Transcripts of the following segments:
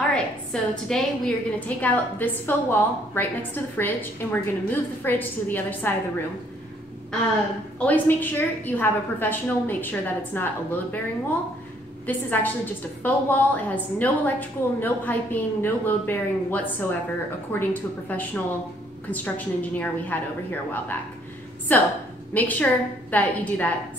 All right, so today we are gonna take out this faux wall right next to the fridge and we're gonna move the fridge to the other side of the room. Um, always make sure you have a professional make sure that it's not a load bearing wall. This is actually just a faux wall. It has no electrical, no piping, no load bearing whatsoever, according to a professional construction engineer we had over here a while back. So make sure that you do that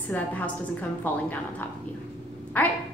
so that the house doesn't come falling down on top of you. All right.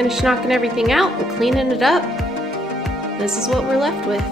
Finished knocking everything out and cleaning it up. This is what we're left with.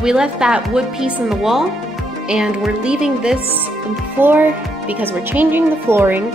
We left that wood piece in the wall, and we're leaving this floor because we're changing the flooring.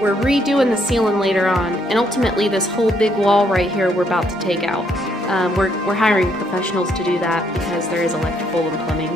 We're redoing the ceiling later on, and ultimately this whole big wall right here we're about to take out. Um, we're, we're hiring professionals to do that because there is electrical and plumbing,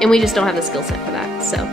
and we just don't have the skill set for that, so.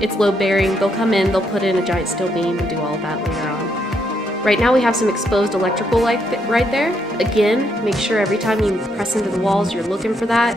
It's load bearing. They'll come in, they'll put in a giant steel beam and do all of that later on. Right now we have some exposed electrical light right there. Again, make sure every time you press into the walls you're looking for that.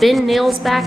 Bend nails back,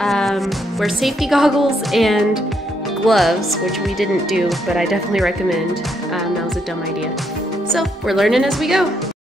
um, wear safety goggles and gloves, which we didn't do, but I definitely recommend. Um, that was a dumb idea. So we're learning as we go.